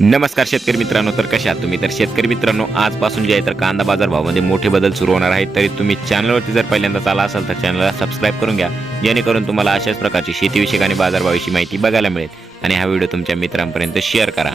नमस्कार शेतकरी मित्रांनो तर कशा तुम्ही? तर शेतकरी मित्रांनो आजपासून जे आहे तर कांदा बाजार भावामध्ये मोठे बदल सुरू होणार आहेत. तरी तुम्ही चॅनलवरती जर पहिल्यांदाच आला असाल तर चॅनलला सबस्क्राईब करून घ्या. जेणेकरून तुम्हाला अशाच प्रकारची शेतीविषयक आणि बाजारभावाविषयी माहिती बघायला मिळेल. आणि हा व्हिडिओ तुमच्या मित्रांपर्यंत शेअर करा.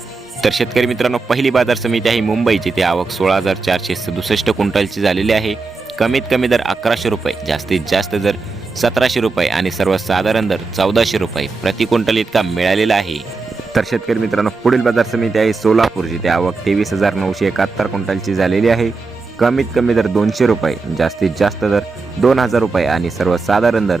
तर शेतकरी मित्रांनो पहिली बाजार समिती आहे मुंबईची. ते आवक सोळा हजार चारशे सदुसष्ट क्विंटलची झालेली आहे. कमीत कमी दर अकराशे रुपये जास्तीत जास्त दर सतराशे रुपये आणि सर्वसाधारण दर चौदाशे रुपये प्रति क्विंटल इतका मिळालेला आहे. तर शेतकरी मित्रांनो पुढील बाजार समिती आहे सोलापूर जिथे आवक तेवीस हजार नऊशे एकाहत्तर क्विंटलची झालेली आहे. कमीत कमी दर दोनशे रुपये जास्तीत जास्त दर दोन हजार रुपये आणि सर्वसाधारण दर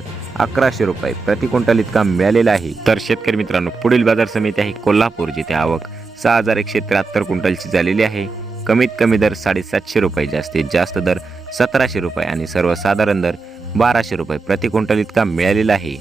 अकराशे रुपये प्रति क्विंटल इतका मिळालेला आहे. तर शेतकरी मित्रांनो पुढील बाजार समिती आहे कोल्हापूर जिथे आवक सहा हजार एकशे त्र्याहत्तर क्विंटलची झालेली आहे. कमीत कमी दर साडेसातशे रुपये जास्तीत जास्त दर सतराशे रुपये आणि सर्वसाधारण दर बाराशे रुपये प्रति क्विंटल इतका मिळालेला आहे.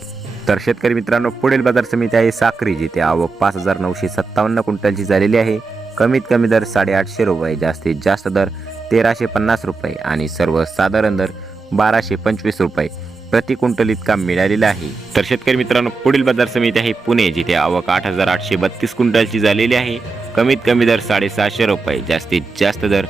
तर शेतकरी मित्रांनो पुढील बाजार समिती आहे साक्री जिथे आवक पाच हजार नऊशे सत्तावन्न क्विंटलची झालेली आहे. कमीत कमी दर साडेआठशे रुपये जास्तीत जास्त दर तेराशे पन्नास रुपये आणि सर्वसाधारण दर बाराशे पंचवीस रुपये प्रति क्विंटल इतका मिळालेला आहे. तर शेतकरी मित्रांनो पुढील बाजार समिती आहे पुणे जिथे आवक आठ हजार आठशे बत्तीस क्विंटलची झालेली आहे. कमीत कमी दर साडेसहाशे रुपये जास्तीत जास्त दर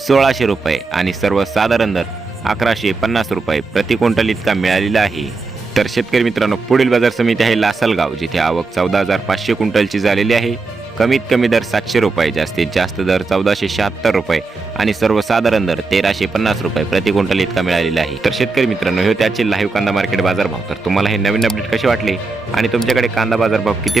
सोळाशे रुपये आणि सर्वसाधारण दर अकराशे पन्नास रुपये प्रति क्विंटल इतका मिळालेला आहे. तर शेतकरी मित्रांनो पुढील बाजार समिती आहे लासलगाव जिथे आवक चौदा हजार पाचशे क्विंटलची झालेली आहे. कमीत कमी दर सातशे रुपये जास्तीत जास्त दर चौदाशे शहात्तर रुपये आणि सर्वसाधारण दर तेराशे पन्नास रुपये प्रति क्विंटल इतका मिळालेला आहे. तर शेतकरी मित्रांनो हे त्याचे लाईव्ह कांदा मार्केट बाजार भाव. तर तुम्हाला हे नवीन अपडेट कसे वाटले आणि तुमच्याकडे कांदा बाजार भाव किती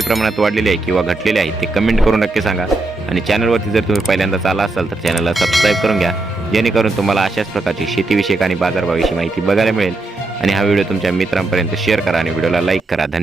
प्रमाणात वाढलेले आहे किंवा घटलेले आहे ते कमेंट करून नक्की सांगा. आणि चॅनलवरती जर तुम्ही पहिल्यांदाच आला असाल तर चॅनलला सबस्क्राईब करून घ्या. जेणेकरून तुम्हाला अशाच प्रकारची शेतीविषयक आणि बाजारभावाविषयी माहिती बघायला मिळेल. आणि हा व्हिडिओ तुमच्या मित्रांपर्यंत शेअर करा आणि व्हिडिओला लाईक करा. धन्यवाद.